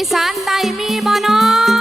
อีสานใด้มีบ่นอ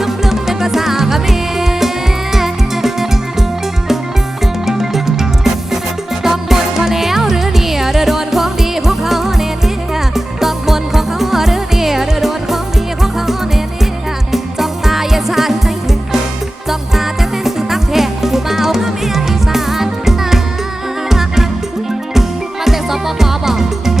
爸爸爸。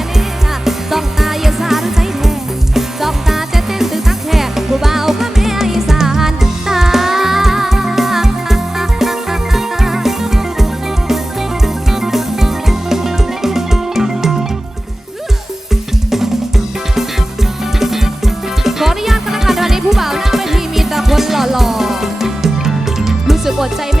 what's it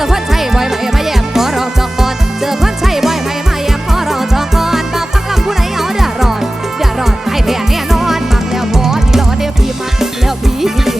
อคนใช้บ่อยไผ่มาแยมขอรอจองกอนเจอคนใช้บ่อยไผ่มาแยมขอรอจองกอนบ่ฟังลำผู้ไหนเอาเดือดรอนเดือดรอนไอ้แท้แน่นอนฟังแล้วพอที่รอเดี๋ยวพีมาแล้วพี่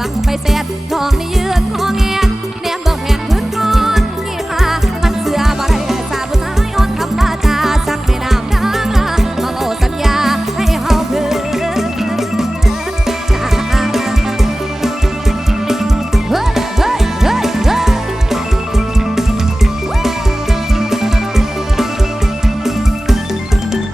บังไปเสร็จน้องนี่ยืน